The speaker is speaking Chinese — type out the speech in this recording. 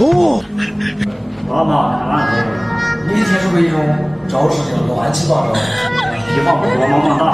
哦妈妈看完后，你一天是不是一种招式叫乱七八糟，地方不多，妈妈大。